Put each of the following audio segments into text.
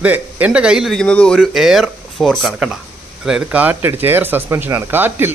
ഇതേ എന്റെ കയ്യിലിരിക്കുന്നത് ഒരു എയർ ഫോർക്കാണ് കണ്ട? അതായത് കാറ്റടിച്ച് എയർ സസ്പെൻഷനാണ്. കാറ്റിൽ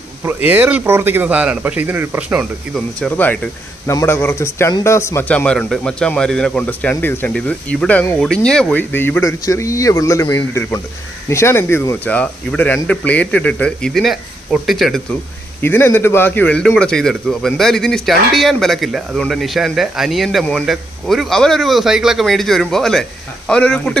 എയറിൽ പ്രവർത്തിക്കുന്ന സാധനമാണ് പക്ഷേ ഇതിനൊരു പ്രശ്നമുണ്ട്. ഇതൊന്ന് ചെറുതായിട്ട് നമ്മുടെ കുറച്ച് സ്റ്റണ്ടേഴ്സ് മച്ചാന്മാരുണ്ട്. മച്ചാന്മാർ ഇതിനെ കൊണ്ട് സ്റ്റണ്ട് ചെയ്ത് സ്റ്റണ്ട് ചെയ്ത് ഇവിടെ അങ്ങ് ഒടിഞ്ഞേ പോയി. ഇത് ഇവിടെ ഒരു ചെറിയ വിള്ളൽ വീണിട്ടിരിപ്പുണ്ട്. നിഷാൻ എന്ത് ചെയ്തെന്ന് വെച്ചാൽ ഇവിടെ രണ്ട് പ്ലേറ്റ് ഇട്ടിട്ട് ഇതിനെ ഒട്ടിച്ചെടുത്തു. ഇതിനെ എന്നിട്ട് ബാക്കി വെൽഡും കൂടെ ചെയ്തെടുത്തു. അപ്പോൾ എന്തായാലും ഇതിന് സ്റ്റണ്ട് ചെയ്യാൻ ബലക്കില്ല. അതുകൊണ്ട് നിഷാന്റെ അനിയന്റെ മോന്റെ ഒരു അവനൊരു സൈക്കിളൊക്കെ മേടിച്ച് വരുമ്പോൾ അല്ലേ? അവനൊരു കുട്ടി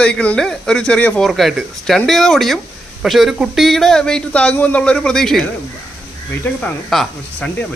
സൈക്കിളിന്റെ ഒരു ചെറിയ ഫോർക്കായിട്ട്. സ്റ്റണ്ട് ചെയ്താൽ ഓടിയും. പക്ഷെ ഒരു കുട്ടിയുടെ വെയിറ്റ് താങ്ങുമെന്നുള്ളൊരു പ്രതീക്ഷയില്ല. സ്റ്റണ്ട് ചെയ്യാൻ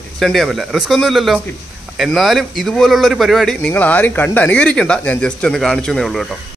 പറ്റില്ല. റിസ്ക് ഒന്നുമില്ലല്ലോ എന്നാലും ഇതുപോലുള്ള ഒരു പരിപാടി നിങ്ങൾ ആരും കണ്ട് അനുകരിക്കണ്ട. ഞാൻ ജസ്റ്റ് ഒന്ന് കാണിച്ചു എന്നേ ഉള്ളൂ കേട്ടോ.